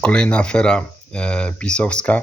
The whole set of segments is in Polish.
Kolejna afera e, pisowska,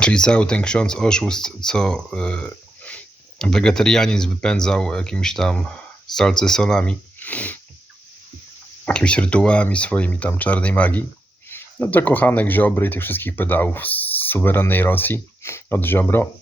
czyli cały ten ksiądz oszust, co e, wegetarianizm wypędzał jakimiś tam salcesonami, jakimiś rytuałami swoimi tam czarnej magii. No to kochanek Ziobry i tych wszystkich pedałów z suwerennej Rosji od Ziobro.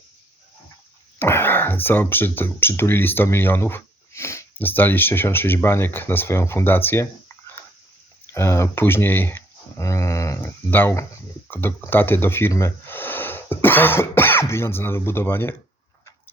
Cało przy, przytulili 100 milionów. Dostali 66 baniek na swoją fundację. E, Później mm, dał do taty do firmy pieniądze na wybudowanie,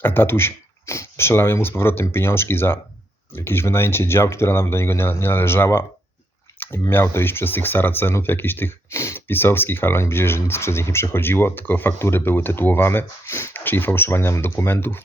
a tatuś przelał mu z powrotem pieniążki za jakieś wynajęcie działki, która nam do niego nie, należała. Miał to iść przez tych Saracenów, jakichś tych pisowskich, ale oni wiedzieli, że nic przez nich nie przechodziło, tylko faktury były tytułowane, czyli fałszowaniem dokumentów,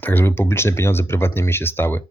tak żeby publiczne pieniądze prywatnie mi się stały.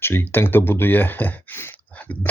Czyli ten, kto buduje,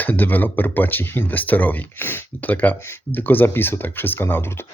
deweloper płaci inwestorowi. To taka tylko zapisu, tak wszystko na odwrót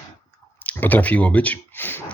potrafiło być.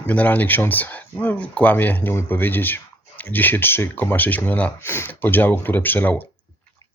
Generalnie ksiądz no, kłamie, nie umie powiedzieć. 10,3,6 miliona podziału, które przelał,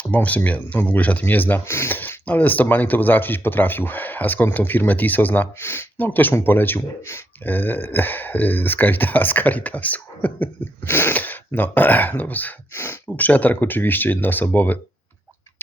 bo w sumie no, w ogóle się na tym nie zna, ale Stobanik to załatwić potrafił. A skąd tą firmę TISO zna? No ktoś mu polecił e, e, z, Carita, z Caritasu. No, no, był przetarg oczywiście jednoosobowy.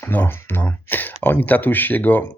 No, no. Oni tatuś jego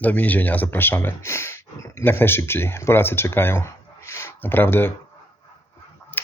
do więzienia zapraszamy. Jak najszybciej. Polacy czekają. Naprawdę.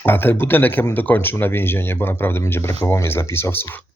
A ten budynek ja bym dokończył na więzienie, bo naprawdę będzie brakowało mnie z.